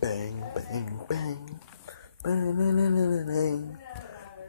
Bang, bang, bang. Bang, bang, bang, bang.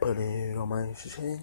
Put it on my shit.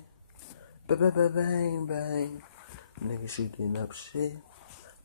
Bang, bang, bang, bang. Nigga, she getting up shit.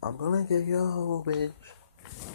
I'm gonna get your whole bitch.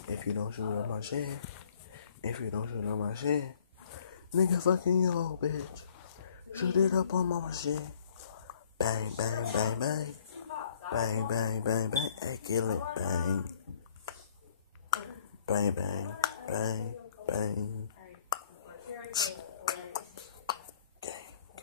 If you don't shoot up my shit. If you don't shoot up my shit. Nigga, fucking your whole bitch. Shoot it up on my shit. Bang, bang, bang, bang. Bang, bang, bang, bang. Hey, kill it. Bang. Bang, bang, bang, bang.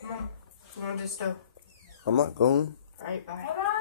Come on. Come on, just go. I'm not going. Alright, bye.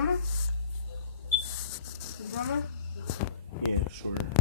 Gentlemen? Gentlemen? Yeah, sure.